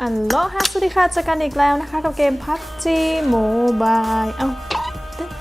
อันโลฮะสวัสดีค่ะเจอกันอีกแล้วนะคะกับเกม PUBG Mobile เอ้า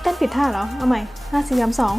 เต้นติดท่าเหรอ เอาใหม่ห้าสี่สามสอง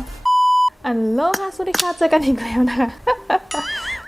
อันโลฮะสวัสดีค่ะเจอกันอีกแล้วนะคะ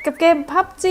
กับเกม PUBG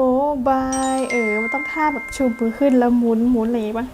Mobile เออ มันต้องท่าแบบชูมือขึ้นแล้วหมุนหมุนอะไรอย่างงี้ปะ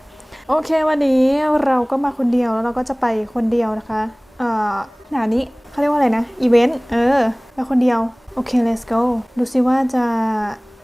โอเควันนี้เราก็มาคนเดียวแล้วเราก็จะไปคนเดียวนะคะ เอ่อหนานี้เขาเรียกว่าอะไรนะ อีเวนต์ เออไปคนเดียว โอเค let's go ดูซิว่าจะ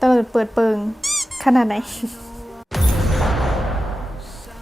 เติดเปิดเปิง ขนาดไหน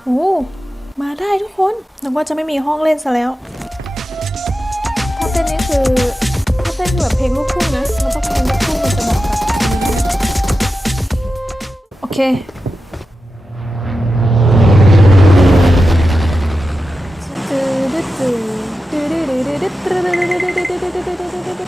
โอ้มาได้ทุกคนนึกว่าจะไม่มีห้องเล่นซะแล้ว ถ้าเต้นนี่คือ ถ้าเต้นคือแบบเพลงลูกทุ่งนะ มันต้องเพลงลูกทุ่งมันจะเหมาะกับโอเค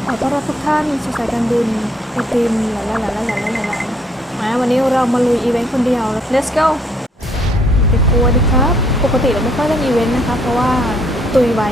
ขอต้อนรับทุกท่านสู่สายการบินไอติมหลาลาลาลาลาลา วันนี้เรามาลุยอีเวนต์คนเดียว let's go ไปกลัวดิครับ ปกติเราไม่ค่อยเล่นอีเวนต์นะคะเพราะว่าตุยไว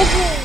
Oh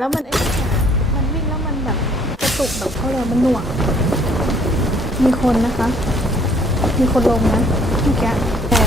แล้วมันไอ้มันวิ่งแล้วมันแบบกระตุกแบบเขาเลยมันหน่วง มีคนนะคะ มีคนลงนะเมื่อกี้แต่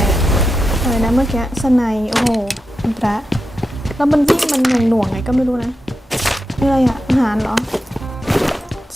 อะไรนะเมื่อกี้สไนยโอ้โหคุณพระแล้วมันวิ่งมันหน่วงหน่วงไงก็ไม่รู้นะนี่อะไรอะอาหารเหรอ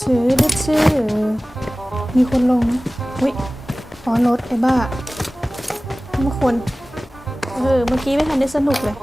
ชื่อเด็ดชื่อ มีคนลงนะวิอ๋อรถไอ้บ้าเมื่อคนเออเมื่อกี้ไม่ทันได้สนุกเลย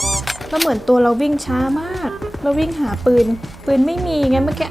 ก็เหมือนตัวเราวิ่งช้ามาก เราวิ่งหาปืน ปืนไม่มีไงเมื่อกี้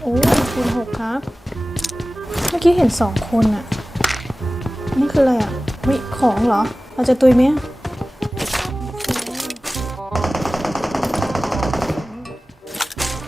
โอ้คูณหกครับ เมื่อกี้เห็นสองคนอะนี่คืออะไรอะวิของเหรอ เราจะตุยไหม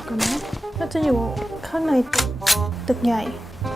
ก่อนนะเราจะอยู่ข้างในตึกใหญ่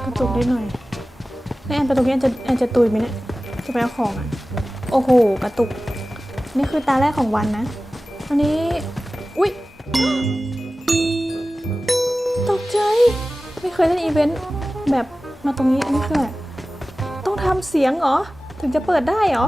กระตุกนิดหน่อยนี่แอนไปตรงนี้แอนจะแอนจะตุยไหมเนี่ย จะไปเอาของอะ โอ้โห กระตุก นี่คือตาแรกของวันนะ วันนี้ ตกใจ ไม่เคยเล่นอีเวนต์แบบมาตรงนี้อันนี้คืออะไรต้องทำเสียงเหรอ ถึงจะเปิดได้เหรอ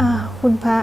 อ่า คุณพระ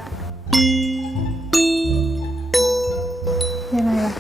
ยังไงล่ะ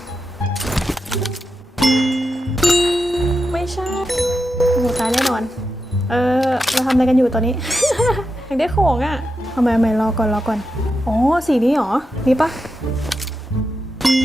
ไม่ใช่โอ้โหตายแน่นอน เออ เราทำอะไรกันอยู่ตอนนี้ อยากได้ของอะ่ะทำไมทำไมรอก่อนรอก่อน อ๋อ สีนี้เหรอ นี่ปะ คร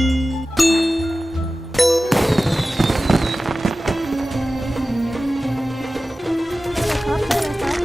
ับได้เลยครับ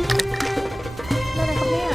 ได้เลยครับเนี่ย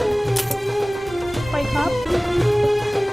ไปครับ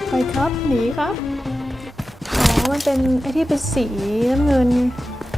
ไปครับ หนีครับ อ๋อ มันเป็นไอที่เป็นสีน้ำเงิน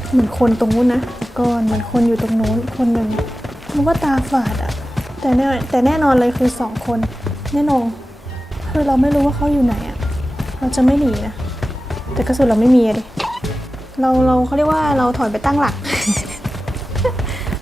เหมือนคนตรงนู้นนะก่อนเหมือนคนอยู่ตรงนู้นคนหนึ่งมันว่าตาฝาดอะแต่แน่แต่แน่นอนเลยคือสองคน แน่นอนคือเราไม่รู้ว่าเขาอยู่ไหนอะเราจะไม่หนีนะ แต่กระสุนเราไม่มีอะดิเราเราเขาเรียกว่าเราถอยไปตั้งหลัก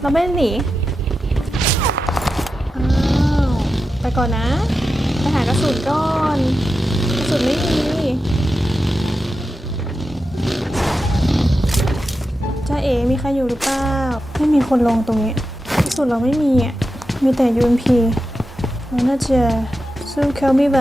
เราไม่หนีอ้าไปก่อนนะ ไปหากระสุนก่อน กระสุนไม่มีจ้าเอ๋มีใครอยู่หรือเปล่า ไม่มีคนลงตรงนี้ที่สุดเราไม่มีอะ มีแต่ UMP เราน่าจะสู้เขาไม่ไหว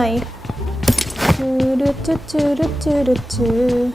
จืดจืดจืดจืดจืด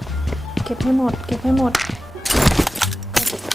เก็บให้หมด เก็บให้หมด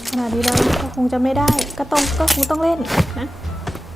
ขนาดนี้แล้วก็คงจะไม่ได้ ก็ต้องก็คงต้องเล่นนะ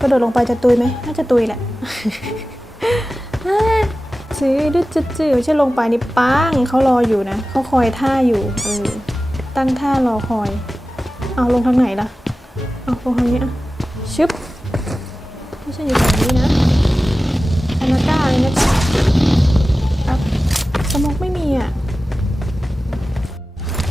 กระโดดลงไปจะตุยไหมน่าจะตุยแหละจืดจืดจืดไม่ใช่ลงไปนี่ปังเขารออยู่นะเขาคอยท่าอยู่เออตั้งท่ารอคอย เอาลงทางไหนล่ะ เอาลงทางนี้อะชึบไม่ใช่อยู่แถวนี้นะอนาก้าเลยนะจ๊ะ มกไม่มีอะ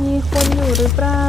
มีคนอยู่หรือเปล่า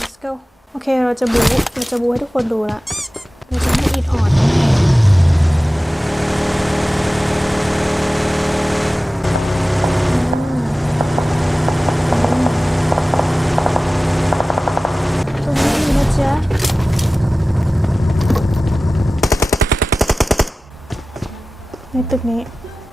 let's go โอเค เราจะบูเราจะบูให้ทุกคนดูละ เราจะให้อิดออด ตึกนี้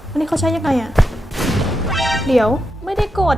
อันนี้เขาใช้ยังไงอะเดี๋ยวไม่ได้กด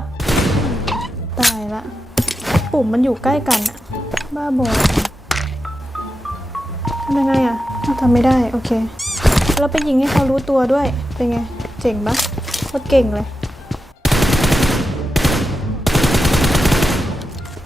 ตายละ ปุ่มมันอยู่ใกล้กันอะบ้าบอทำยังไงอะทำไม่ได้ โอเคเราไปยิงให้เขารู้ตัวด้วย เป็นไง เจ๋งปะโคตรเก่งเลย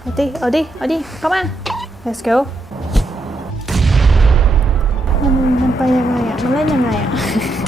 เอาดิ เอาดิ เอาดิ เข้ามา let's go มันมันไปยังไงอะมันเล่นยังไงอะอ่า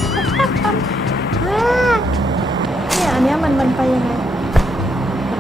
เนี่ยอันเนี้ยมันมันไปยังไง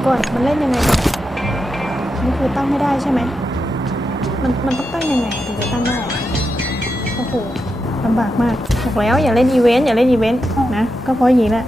ก่อนมันเล่นยังไงก่อนนี่คือตั้งไม่ได้ใช่ไหมมันมันต้องตั้งยังไงถึงจะตั้งได้โอ้โหลำบากมากบอกแล้วอย่าเล่นอีเวนต์อย่าเล่นอีเวนต์นะก็เพราะอย่างนี้แหละ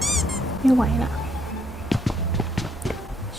ไม่ไหวละ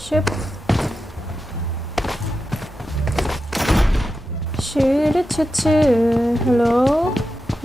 ชึบชื่อดึชื่อชื่อฮัลโหล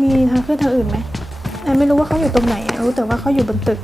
มีทางขึ้นทางอื่นไหม แอนไม่รู้ว่าเขาอยู่ตรงไหนอะรู้แต่ว่าเขาอยู่บนตึก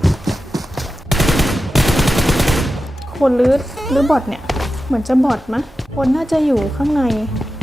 คนหรือหรือบอทเนี่ย เหมือนจะบอทมะ คนน่าจะอยู่ข้างใน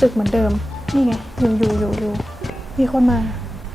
ตึกเหมือนเดิม นี่ไง อยู่อยู่อยู่อยู่มีคนมา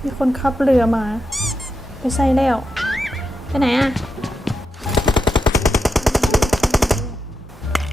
มีคนขับเรือมา ไปใส่แล้ว ไปไหนอะ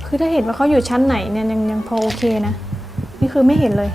คือถ้าเห็นว่าเขาอยู่ชั้นไหนเนี่ยยังยังพอโอเคนะ นี่คือไม่เห็นเลย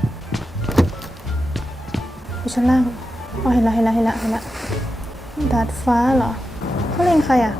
อยู่ชั้นล่าง อ๋อเห็นละเห็นละเห็นละเห็นละดาดฟ้าเหรอเขาเล็งใครอะ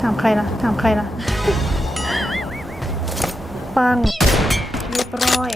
ถามใครล่ะ ถามใครล่ะ ปัง เรียบร้อย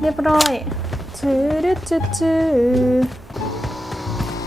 เรียบร้อยชื่อดื้อจืดจืด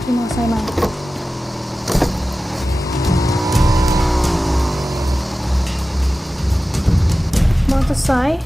มีมอไซค์มามอเตอร์ไซค์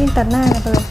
วิ่งตัดหน้ากันไปเลย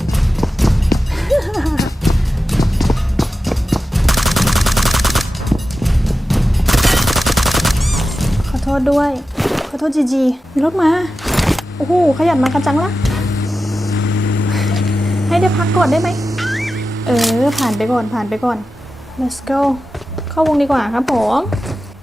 ขอโทษด้วย ขอโทษจีจีมีรถมา โอ้โห ขยันมากันจังละให้ได้พักก่อนได้ไหม เออ ผ่านไปก่อน ผ่านไปก่อน let's go เข้าวงดีกว่าครับผม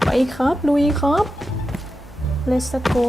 ไปครับลุยครับ let's go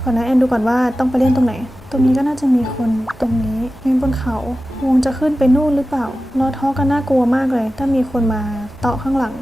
ขอนะแอนดูก่อนว่าต้องไปเล่นตรงไหน ตรงนี้ก็น่าจะมีคนตรงนี้มีบนเขา วงจะขึ้นไปนู่นหรือเปล่าล้อท้อกันน่ากลัวมากเลย ถ้ามีคนมาเตาะข้างหลัง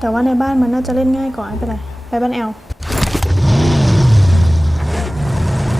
แต่ว่าในบ้านมันน่าจะเล่นง่ายกว่าไม่เป็นไรไปบ้านแอล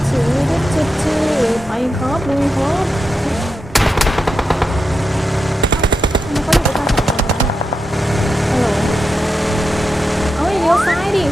ชื่อเด็ดชื่อชื่อไปครับลุยครับทำไมเขาอยู่ด้วยกันสองคนวะฮัลโหลเอาอย่าเลี้ยวซ้ายดิ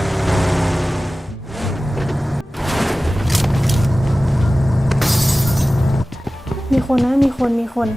มีคนนะ มีคน มีคน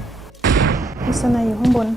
มีสไนอยู่ข้างบน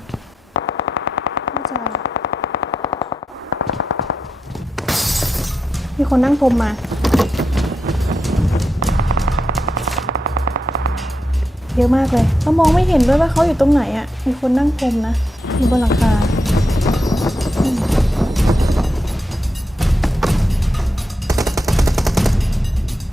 น่าจะมีคนนั่งพรมมา เยอะมากเลยเรามองไม่เห็นด้วยว่าเขาอยู่ตรงไหนอะ่ะ มีคนนั่งพรมนะ อยู่บนหลังคา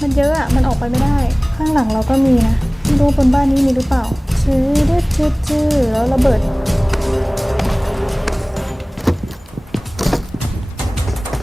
มันเยอะอะมันออกไปไม่ได้ ข้างหลังเราก็มีนะ ไม่รู้บนบ้านนี้มีหรือเปล่าชื่อดืดชื่อชื่อแล้วระเบิด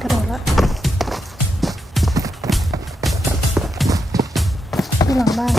กระโดดละที่หลังบ้าน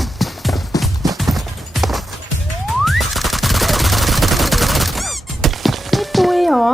ไม่ตุยเหรอ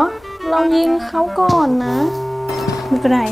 เรายิงเขาก่อนนะไม่เป็นไร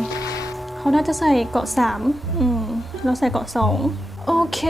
เขาน่าจะใส่เกาะสามอืม เราใส่เกาะสอง โอเค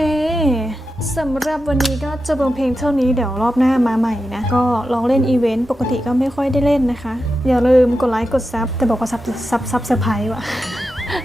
สำหรับวันนี้ก็จะเป็นเพลงเท่านี้เดี๋ยวรอบหน้ามาใหม่นะ ก็ลองเล่นอีเวนต์ปกติก็ไม่ค่อยได้เล่นนะคะ อย่าลืมกดไลค์กดซับแต่บอกว่าซับซับซับเซอร์ไพรส์ว่ะ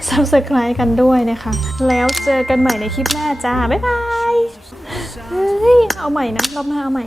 ซับสไครต์กันด้วยนะคะ แล้วเจอกันใหม่ในคลิปหน้าจ้า บ๊ายบาย เฮ้ย เอาใหม่นะ รอบหน้าเอาใหม่